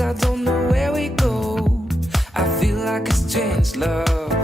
I don't know where we go. I feel like it's changed, love.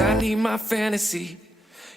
I need my fantasy.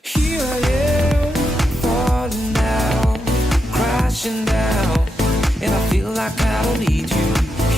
Here I am, falling down, crashing down. And I feel like I don't need you.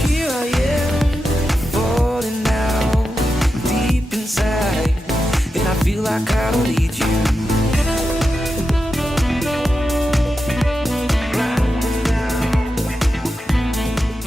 Here I am, falling down, deep inside. And I feel like I don't need you.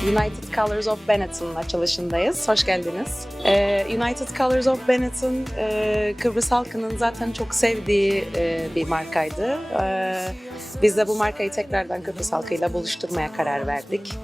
United Colors of Benetton açılışındayız. Hoş geldiniz. Ee, United Colors of Benetton, e, Kıbrıs halkının zaten çok sevdiği e, bir markaydı. Ee, biz de bu markayı tekrardan Kıbrıs halkıyla buluşturmaya karar verdik.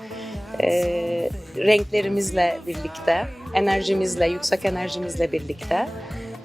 Ee, renklerimizle birlikte, enerjimizle, yüksek enerjimizle birlikte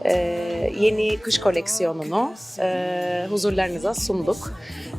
e, yeni kış koleksiyonunu e, huzurlarınıza sunduk.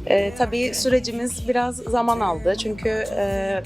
E, tabii sürecimiz biraz zaman aldı çünkü e,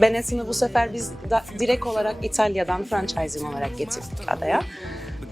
Benetton'u bu sefer biz da, direkt olarak İtalya'dan franchising olarak getirdik adaya.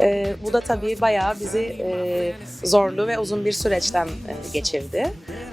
E, bu da tabii bayağı bizi e, zorlu ve uzun bir süreçten e, geçirdi.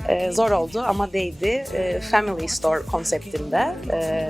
E, zor oldu ama değdi. E, Family Store konseptinde e,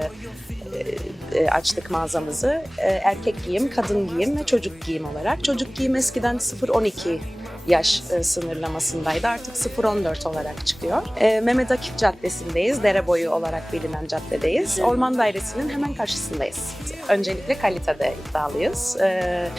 açtık mağazamızı. E, erkek giyim, kadın giyim ve çocuk giyim olarak. Çocuk giyim eskiden 0-12 yaş e, sınırlamasındaydı. Artık 0-14 olarak çıkıyor. E, Mehmet Akif Caddesi'ndeyiz. Dere boyu olarak bilinen caddedeyiz. Orman Dairesi'nin hemen karşısındayız. Öncelikle kalitede iddialıyız. E,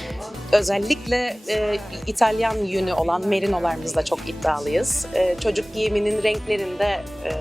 özellikle e, İtalyan yönü olan merinolarımızda çok iddialıyız. E, çocuk giyiminin renklerinde e,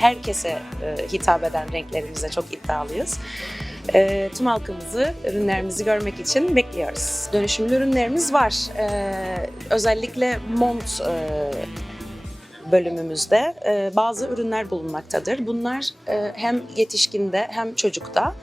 herkese e, hitap eden renklerimizde çok iddialıyız. E, tüm halkımızı, ürünlerimizi görmek için bekliyoruz. Dönüşümlü ürünlerimiz var. E, özellikle mont e, bölümümüzde e, bazı ürünler bulunmaktadır. Bunlar e, hem yetişkinde hem çocukta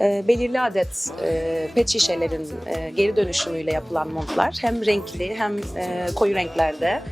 e, belirli adet e, pet şişelerin e, geri dönüşümüyle yapılan montlar hem renkli hem e, koyu renklerde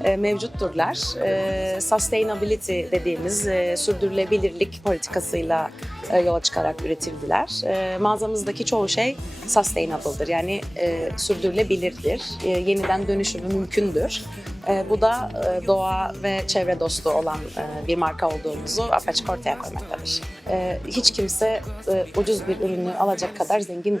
e, mevcutturlar. E, sustainability dediğimiz e, sürdürülebilirlik politikasıyla yola çıkarak üretildiler. E, mağazamızdaki çoğu şey sustainable'dır yani e, sürdürülebilirdir. E, yeniden dönüşümü mümkündür. E, bu da e, doğa ve çevre dostu olan e, bir marka olduğumuzu apaçık ortaya koymaktadır. E, hiç kimse e, ucuz bir ürünü alacak kadar zengin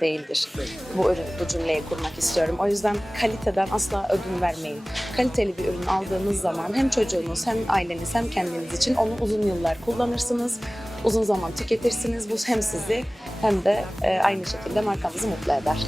değildir. Bu ürün, bu cümleyi kurmak istiyorum. O yüzden kaliteden asla ödün vermeyin. Kaliteli bir ürün aldığınız zaman hem çocuğunuz hem aileniz hem kendiniz için onu uzun yıllar kullanırsınız. Uzun zaman tüketirsiniz. Bu hem sizi hem de e, aynı şekilde markamızı mutlu eder.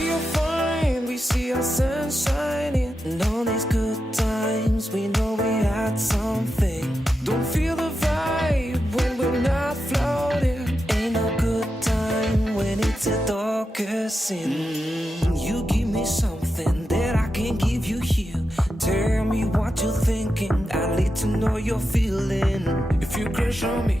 You're feeling. If you crush on me,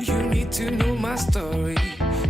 you need to know my story.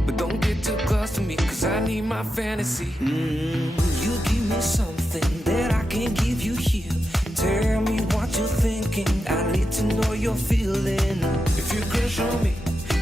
But don't get too close to me, cause I need my fantasy. Mm, you give me something that I can't give you here. Tell me what you're thinking. I need to know you're feeling. If you crush on me,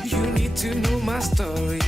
you need to know my story.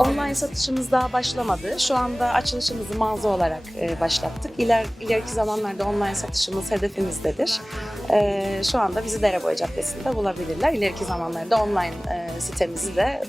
Online satışımız daha başlamadı. Şu anda açılışımızı mağaza olarak e, başlattık. İler, ileriki zamanlarda online satışımız hedefimizdedir. E, şu anda bizi Dereboy Caddesi'nde bulabilirler. İleriki zamanlarda online e, sitemizi de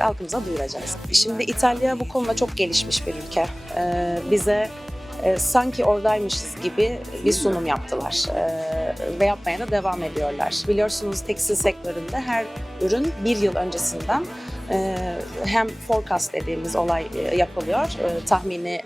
halkımıza duyuracağız. Şimdi İtalya bu konuda çok gelişmiş bir ülke. Bize e, sanki oradaymışız gibi bir sunum yaptılar E, ve yapmaya da devam ediyorlar. Biliyorsunuz tekstil sektöründe her ürün bir yıl öncesinden e, hem forecast dediğimiz olay e, yapılıyor, e, tahmini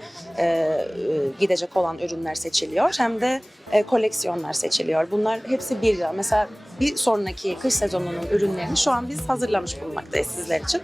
gidecek olan ürünler seçiliyor hem de koleksiyonlar seçiliyor. Bunlar hepsi bir yıl. Mesela bir sonraki kış sezonunun ürünlerini şu an biz hazırlamış bulunmaktayız sizler için.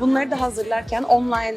Bunları da hazırlarken online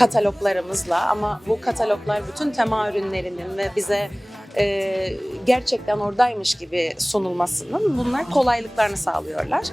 kataloglarımızla ama bu kataloglar bütün tema ürünlerinin ve bize e, gerçekten oradaymış gibi sunulmasının bunlar kolaylıklarını sağlıyorlar.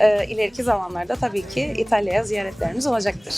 E, ileriki zamanlarda tabii ki İtalya'ya ziyaretlerimiz olacaktır.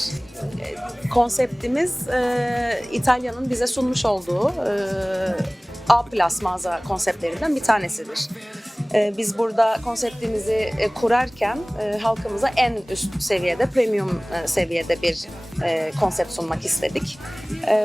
E, konseptimiz e, İtalya'nın bize sunmuş olduğu e, A plus mağaza konseptlerinden bir tanesidir. E, Biz burada konseptimizi e, kurarken e, halkımıza en üst seviyede, premium e, seviyede bir konsept sunmak istedik.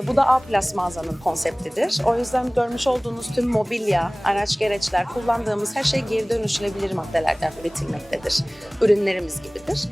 Bu da A plus mağazanın konseptidir. O yüzden görmüş olduğunuz tüm mobilya, araç gereçler, kullandığımız her şey geri dönüşülebilir maddelerden üretilmektedir. Ürünlerimiz gibidir.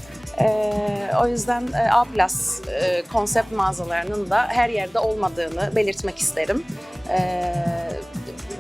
O yüzden A plus konsept mağazalarının da her yerde olmadığını belirtmek isterim. E,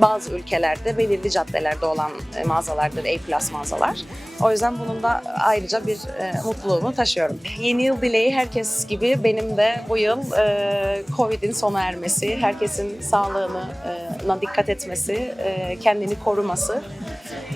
bazı ülkelerde belirli caddelerde olan e, mağazalardır A+ mağazalar. O yüzden bunun da ayrıca bir e, mutluluğunu taşıyorum. Yeni yıl dileği herkes gibi benim de bu yıl e, Covid'in sona ermesi, herkesin sağlığına dikkat etmesi, e, kendini koruması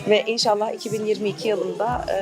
ve inşallah 2022 yılında e,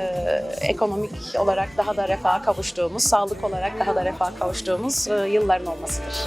ekonomik olarak daha da refaha kavuştuğumuz, sağlık olarak daha da refaha kavuştuğumuz e, yılların olmasıdır.